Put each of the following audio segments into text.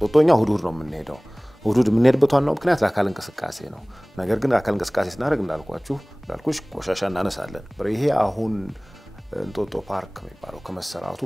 ጦጦኛ እሑድ ነው የምንሄደው። እሑድ የምንሄድበት ዋናው ምክንያት ለአካል እንቅስቃሴ ነው። ነገር ግን አካል እንቅስቃሴ ስናደርግ እንዳልኳችሁ እንዳልኩሽ ቆሻሻ እናነሳለን። ይሄ አሁን እንጦጦ ፓርክ የሚባለው ከመሰራቱ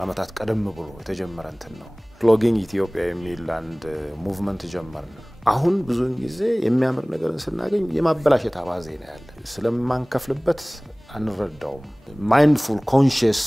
ዓመታት ቀደም ብሎ የተጀመረ እንትን ነው። ፕሎጊንግ ኢትዮጵያ የሚል አንድ movement ጀመርን። አሁን ብዙውን ጊዜ የሚያምር ነገርን ስናገኝ የማበላሸት አባዜ ነው ያለ። ስለማንከፍልበት አንረዳውም። mindful conscious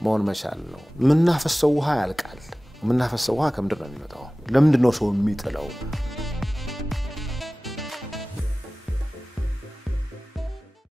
መሆን መቻል ነው። የምናፈሰው ውሃ ያልቃል። የምናፈሰው ውሃ ከምንድን ነው የሚመጣው? ለምንድን ነው ሰው የሚጥለው?